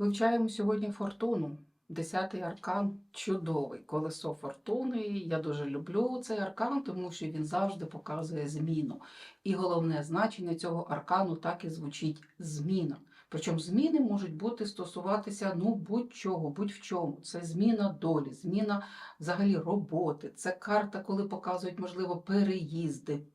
Вивчаємо сьогодні фортуну. Десятий аркан чудовий. Колесо фортуни. Я дуже люблю цей аркан, тому що він завжди показує зміну. І головне значення цього аркану так і звучить зміна. Причому зміни можуть бути стосуватися ну будь-чого, будь-в чому. Це зміна долі, зміна взагалі роботи. Це карта, коли показують, можливо, переїзди,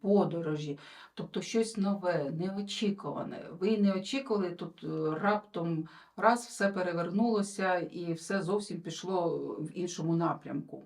подорожі, тобто щось нове, неочікуване. Ви не очікували тут е, раптом раз все перевернулося і все зовсім пішло в іншому напрямку.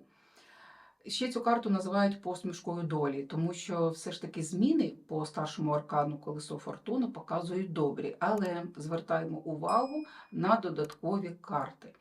Ще цю карту називають посмішкою долі, тому що все ж таки зміни по старшому аркану колесо фортуни показують добрі, але звертаємо увагу на додаткові карти.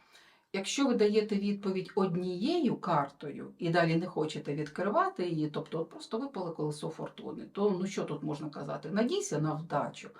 Якщо ви даєте відповідь однією картою і далі не хочете відкривати її, тобто просто випало колесо фортуни, то ну що тут можна казати? Надійся на вдачу.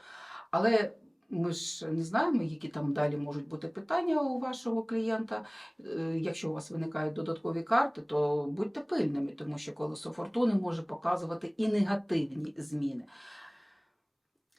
Але ми ж не знаємо, які там далі можуть бути питання у вашого клієнта. Е, Якщо у вас виникають додаткові карти, то будьте пильними, тому що колесо фортуни може показувати і негативні зміни.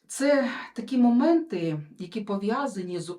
Це такі моменти, які пов'язані з,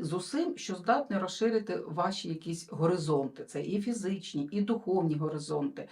з усім, що здатне розширити ваші якісь горизонти. Це і фізичні, і духовні горизонти.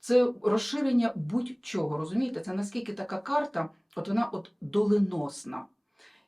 Це розширення будь-чого. Розумієте, це наскільки така карта, от вона от доленосна.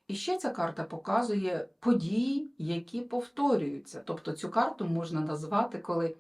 І ще ця карта показує події, які повторюються. Тобто цю карту можна назвати, коли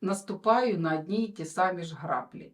наступаю на одні й ті самі ж граблі.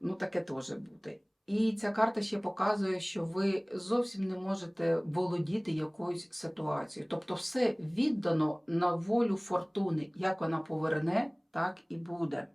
Ну, таке теж буде. І ця карта ще показує, що ви зовсім не можете володіти якоюсь ситуацією. Тобто, все віддано на волю фортуни. Як вона поверне, так і буде.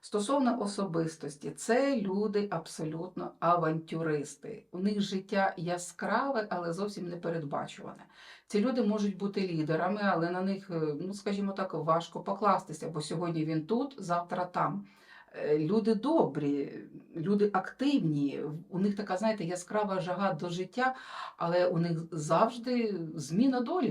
Стосовно особистості, це люди абсолютно авантюристи. У них життя яскраве, але зовсім не передбачуване. Ці люди можуть бути лідерами, але на них, е, ну скажімо так, важко покластися, бо сьогодні він тут, завтра там. Е, Люди добрі, люди активні, у них така, знаєте, яскрава жага до життя, але у них завжди зміна долі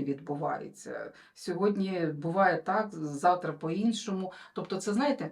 відбувається. Сьогодні буває так, завтра по-іншому. Тобто, це знаєте,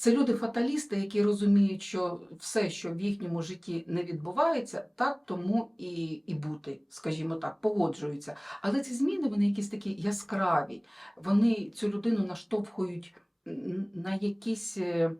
це люди-фаталісти, які розуміють, що все, що в їхньому житті не відбувається, так тому і, і бути, скажімо так, погоджуються. Але ці зміни вони якісь такі яскраві. Вони цю людину наштовхують на якісь. е,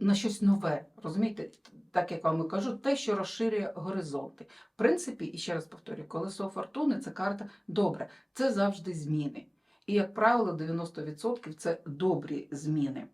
На щось нове, розумієте, так як вам і кажу, те, що розширює горизонти. В принципі, і ще раз повторюю, колесо фортуни це карта добре, це завжди зміни. І, як правило, 90% це добрі зміни.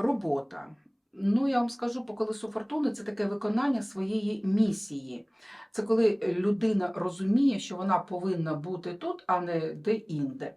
Робота. Ну, я вам скажу, по колесу фортуни це таке виконання своєї місії. Це коли людина розуміє, що вона повинна бути тут, а не де-інде.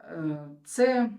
Е, Це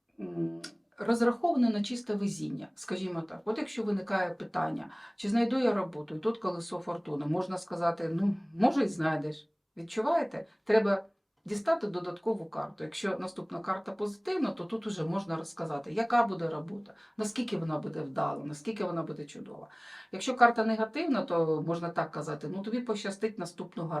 м, розраховано на чисте везіння, скажімо так. От якщо виникає питання, чи знайду я роботу, і тут колесо фортуни, можна сказати, ну, може, і знайдеш. Відчуваєте? Треба дістати додаткову карту. Якщо наступна карта позитивна, то тут уже можна розказати, яка буде робота, наскільки вона буде вдала, наскільки вона буде чудова. Якщо карта негативна, то можна так казати, ну тобі пощастить наступного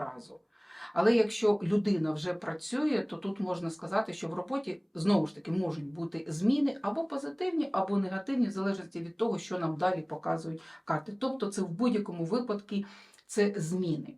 разу. Але якщо людина вже працює, то тут можна сказати, що в роботі знову ж таки можуть бути зміни або позитивні, або негативні, в залежності від того, що нам далі показують карти. Тобто, це в будь-якому випадку це зміни.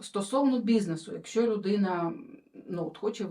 Стосовно бізнесу, якщо людина ну, от хоче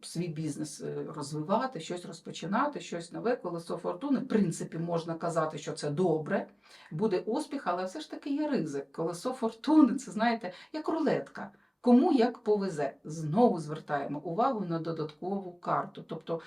свій бізнес е, розвивати, щось розпочинати, щось нове, колесо фортуни, в принципі, можна казати, що це добре, буде успіх, але все ж таки є ризик. Колесо фортуни це, знаєте, як рулетка. Кому як повезе, знову звертаємо увагу на додаткову карту. Тобто,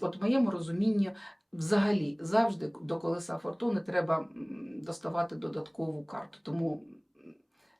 от в моєму розумінні, взагалі завжди до колеса фортуни треба доставати додаткову карту. Тому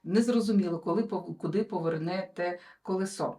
незрозуміло, коли куди поверне те колесо.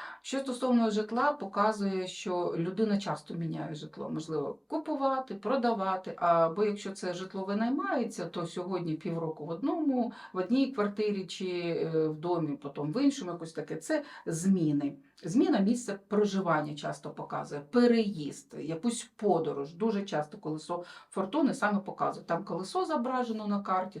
Що стосовно житла, показує, що людина часто міняє житло. Можливо, купувати, продавати. Або якщо це житло винаймається, то сьогодні півроку в одному, в одній квартирі чи е, в домі, потім в іншому, якось таке. Це зміни. Зміна місця проживання часто показує, переїзд, якусь подорож. Дуже часто колесо фортуни саме показує. Там колесо зображено на карті,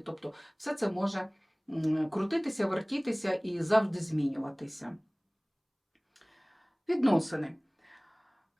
тобто все це може крутитися, вертітися і завжди змінюватися. Відносини.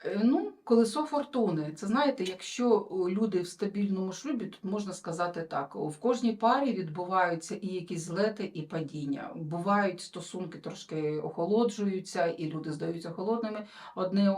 Е, Ну, колесо фортуни. Це знаєте, якщо люди в стабільному шлюбі, тут можна сказати так: в кожній парі відбуваються і якісь злети, і падіння. Бувають стосунки трошки охолоджуються, і люди здаються холодними одне,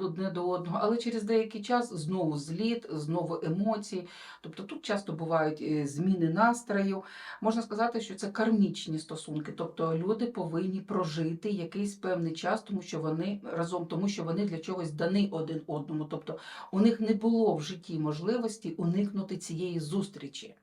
одне до одного, але через деякий час знову зліт, знову емоції. Тобто тут часто бувають е, зміни настрою. Можна сказати, що це кармічні стосунки, тобто люди повинні прожити якийсь певний час, тому що вони разом, тому що вони для чогось дані один одному. Тобто у них не було в житті можливості уникнути цієї зустрічі.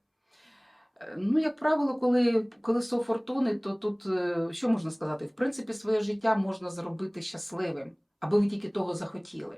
Е, Ну, як правило, коли колесо фортуни, то тут е, що можна сказати? В принципі, своє життя можна зробити щасливим, аби ви тільки того захотіли.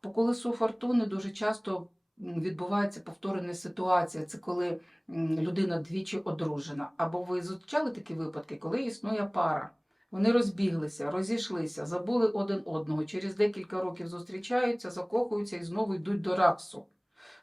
По колесу фортуни дуже часто відбувається повторена ситуація. Це коли людина двічі одружена. Або ви зустрічали такі випадки, коли існує пара. Вони розбіглися, розійшлися, забули один одного. Через декілька років зустрічаються, закохуються і знову йдуть до рапсу.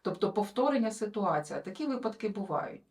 Тобто повторення ситуації. Такі випадки бувають.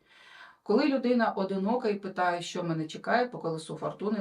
Коли людина одинока і питає, що мене чекає по колесу фортуни,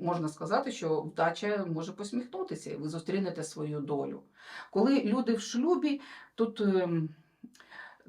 можна сказати, що вдача може посміхнутися, і ви зустрінете свою долю. Коли люди в шлюбі, тут, ем,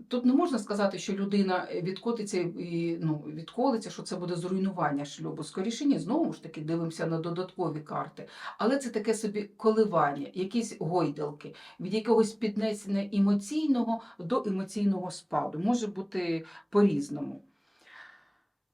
тут не можна сказати, що людина відкотиться і ну, відколиться, що це буде зруйнування шлюбу. Скоріше ні, знову ж таки дивимося на додаткові карти. Але це таке собі коливання, якісь гойдалки, від якогось піднесення емоційного до емоційного спаду. Може бути по-різному.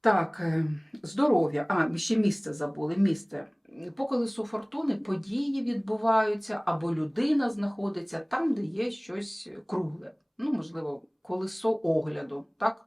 Так, е, здоров'я. А, ще місце забули. Місце. По колесу фортуни події відбуваються, або людина знаходиться там, де є щось кругле. Ну, можливо, колесо огляду, так?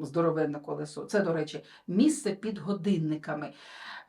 Здоровенне колесо. Це, до речі, місце під годинниками.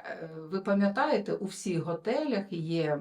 Е, Ви пам'ятаєте, у всіх готелях є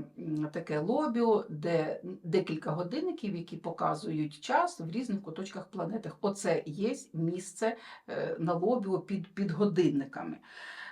таке лобіо, де декілька годинників, які показують час в різних куточках планети. Оце є місце е, на лобіо під, під годинниками.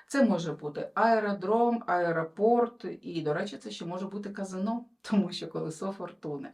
Це може бути аеродром, аеропорт, і, до речі, це ще може бути казино, тому що колесо фортуни.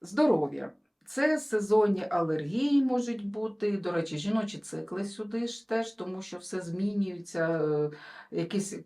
Здоров'я. Це сезонні алергії можуть бути. До речі, жіночі цикли сюди ж теж, тому що все змінюється, е, якісь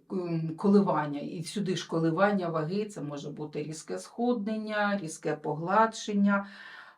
коливання. І сюди ж коливання ваги, це може бути різке схуднення, різке погладшення.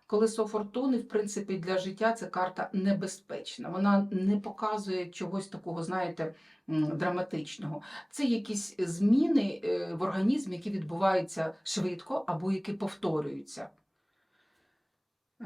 Колесо фортуни, в принципі, для життя це карта небезпечна. Вона не показує чогось такого, знаєте, драматичного. Це якісь зміни е, в організмі, які відбуваються швидко або які повторюються.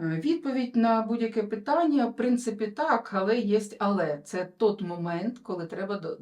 Е, Відповідь на будь-яке питання, в принципі, так, але є але. Це той момент, коли треба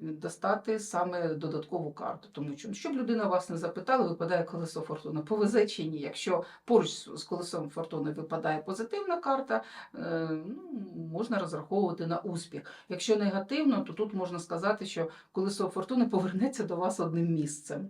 достати саме додаткову карту. Тому що, щоб людина вас не запитала, випадає колесо фортуни, повезе чи ні. Якщо поруч з колесом фортуни випадає позитивна карта, е, ну, можна розраховувати на успіх. Якщо негативно, то тут можна сказати, що колесо фортуни повернеться до вас одним місцем.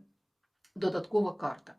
Додаткова карта.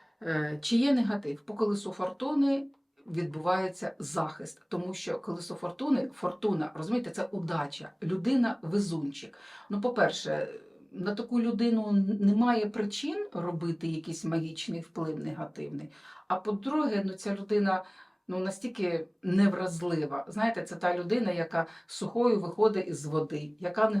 Е, Чи є негатив? По колесу фортуни відбувається захист, тому що колесо фортуни, фортуна, розумієте, це удача, людина везунчик. Ну, по-перше, на таку людину немає причин робити якийсь магічний вплив негативний. А по-друге, ну ця людина ну, настільки невразлива. Знаєте, це та людина, яка сухою виходить із води, яка не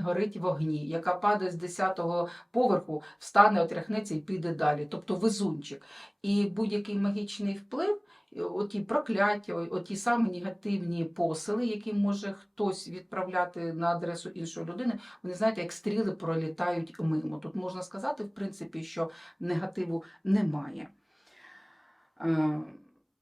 горить в огні, яка падає з 10-го поверху, встане, отряхнеться і піде далі. Тобто везунчик. І будь-який магічний вплив, оті прокляття, оті самі негативні посили, які може хтось відправляти на адресу іншої людини, вони, знаєте, як стріли пролітають мимо. Тут можна сказати, в принципі, що негативу немає.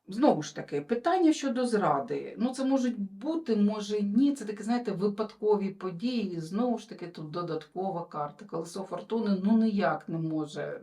Знову ж таки, питання щодо зради. Ну, це можуть бути, може ні. Це такі, знаєте, випадкові події. Знову ж таки, тут додаткова карта. Колесо фортуни ну ніяк не може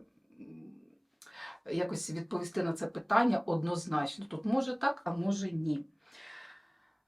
якось відповісти на це питання однозначно. Тут може так, а може ні.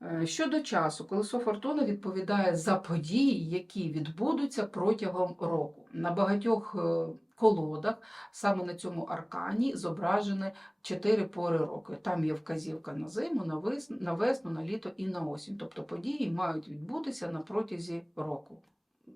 Е, Щодо часу, колесо фортуни відповідає за події, які відбудуться протягом року. На багатьох е, колодах, саме на цьому аркані, зображені чотири пори року. Там є вказівка на зиму, на весну, на весну, на літо і на осінь. Тобто події мають відбутися на протязі року.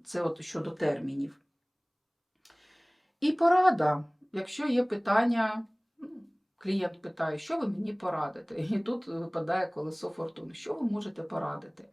Це от щодо термінів. І порада, якщо є питання, клієнт питає, що ви мені порадите? І тут випадає колесо фортуни. Що ви можете порадити?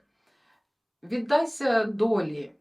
Віддайся долі,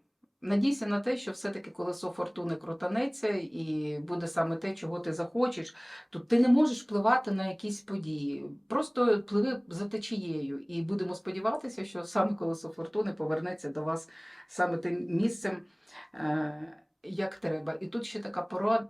Надійся на те, що все-таки колесо фортуни крутанеться і буде саме те, чого ти захочеш. Тут ти не можеш впливати на якісь події. Просто пливи за течією. І будемо сподіватися, що саме колесо фортуни повернеться до вас саме тим місцем, е, як треба. І тут ще така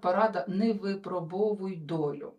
порада: не випробовуй долю.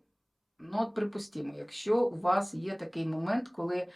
Ну, от припустімо, якщо у вас є такий момент, коли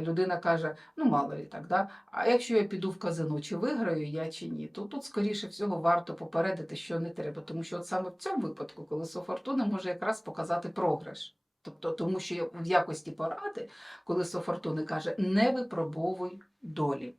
людина каже, ну мало лі так, да? а якщо я піду в казино, чи виграю я, чи ні, то тут, скоріше всього, варто попередити, що не треба. Тому що от саме в цьому випадку колесо фортуни може якраз показати програш. Тобто, тому що в якості поради колесо фортуни каже, не випробовуй долі.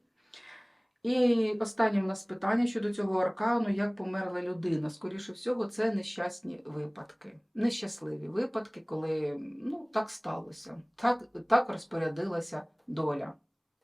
І останнє в нас питання щодо цього аркану, як померла людина. Скоріше всього, це нещасні випадки. Нещасливі випадки, коли ну, так сталося, так, так розпорядилася доля.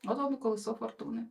От вам колесо фортуни.